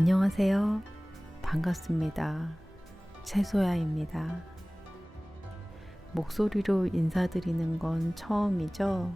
안녕하세요. 반갑습니다. 채소야입니다. 목소리로 인사드리는 건 처음이죠.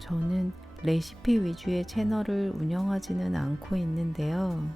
저는 레시피 위주의 채널을 운영하지는 않고 있는데요.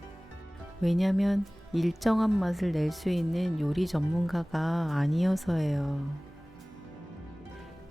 왜냐면 일정한 맛을 낼 수 있는 요리 전문가가 아니어서예요.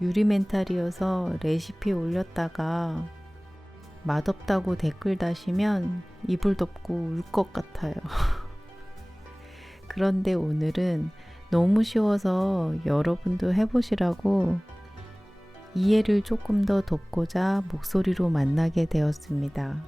유리 멘탈이어서 레시피 올렸다가 맛없다고 댓글 다시면 이불 덮고 울 것 같아요. 그런데 오늘은 너무 쉬워서 여러분도 해보시라고 이해를 조금 더 돕고자 목소리로 만나게 되었습니다.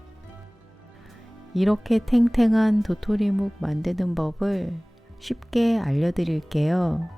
이렇게 탱탱한 도토리묵 만드는 법을 쉽게 알려드릴게요.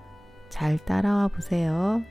잘 따라와 보세요.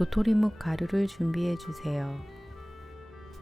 도토리묵 가루를 준비해 주세요.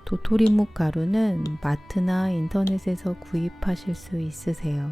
도토리묵 가루는 마트나 인터넷에서 구입하실 수 있으세요.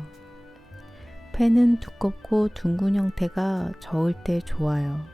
팬은 두껍고 둥근 형태가 저을 때 좋아요.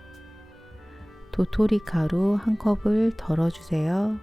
도토리 가루 한 컵을 덜어주세요.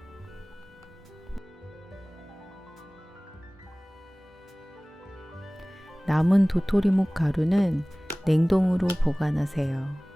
남은 도토리묵 가루는 냉동으로 보관하세요.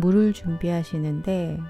물을 준비하시는데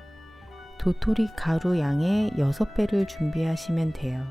도토리 가루 양의 6배를 준비하시면 돼요.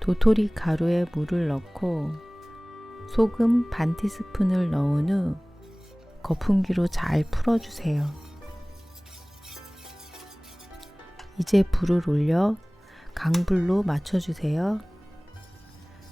도토리 가루에 물을 넣고 소금 반 티스푼을 넣은 후 거품기로 잘 풀어주세요. 이제 불을 올려 강불로 맞춰주세요.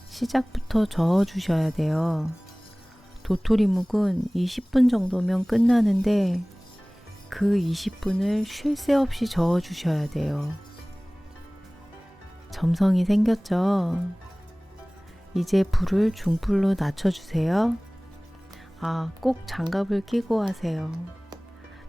시작부터 저어주셔야 돼요. 도토리묵은 20분 정도면 끝나는데 그 20분을 쉴 새 없이 저어 주셔야 돼요. 점성이 생겼죠? 이제 불을 중불로 낮춰주세요. 아, 꼭 장갑을 끼고 하세요.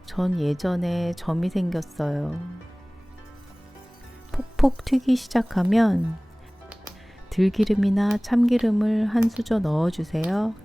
전 예전에 점이 생겼어요. 폭폭 튀기 시작하면 들기름이나 참기름을 한 수저 넣어주세요.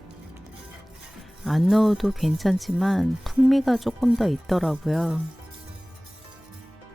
안 넣어도 괜찮지만 풍미가 조금 더 있더라고요.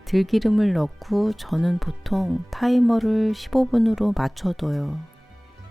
들기름을 넣고 저는 보통 타이머를 15분으로 맞춰둬요.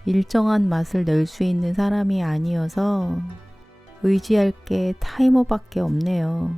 일정한 맛을 낼 수 있는 사람이 아니어서 의지할 게 타이머밖에 없네요.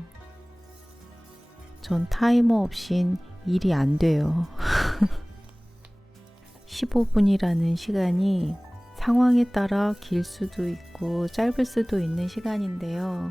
전 타이머 없인 일이 안 돼요. 15분이라는 시간이 상황에 따라 길 수도 있고 짧을 수도 있는 시간인데요.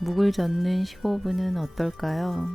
묵을 젓는 15분은 어떨까요?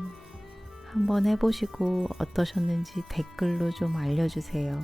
한번 해보시고 어떠셨는지 댓글로 좀 알려주세요.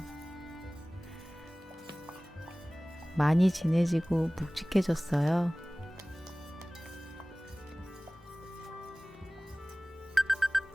많이 진해지고 묵직해졌어요.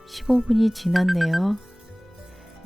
(15분이) 지났네요.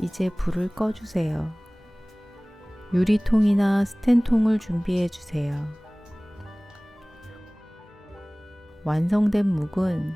이제 불을 꺼주세요. 유리통이나 스텐통을 준비해 주세요. 완성된 묵은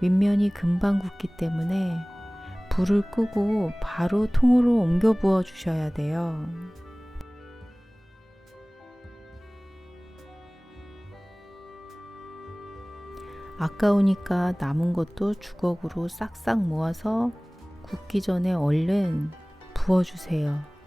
윗면이 금방 굳기 때문에 불을 끄고 바로 통으로 옮겨 부어 주셔야 돼요. 아까우니까 남은 것도 주걱으로 싹싹 모아서 굳기 전에 얼른 부어주세요.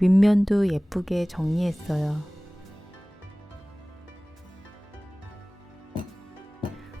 윗면도 예쁘게 정리했어요.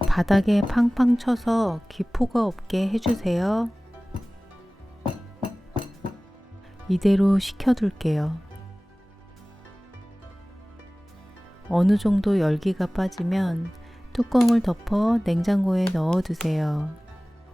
바닥에 팡팡 쳐서 기포가 없게 해주세요. 이대로 식혀둘게요. 어느 정도 열기가 빠지면 뚜껑을 덮어 냉장고에 넣어두세요.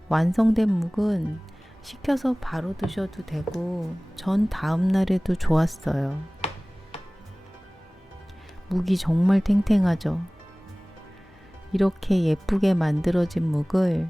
완성된 묵은 식혀서 바로 드셔도 되고 전 다음 날에도 좋았어요. 묵이 정말 탱탱하죠. 이렇게 예쁘게 만들어진 묵을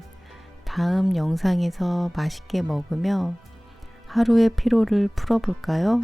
다음 영상에서 맛있게 먹으며 하루의 피로를 풀어볼까요?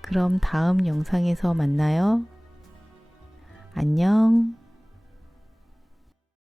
그럼 다음 영상에서 만나요. 안녕.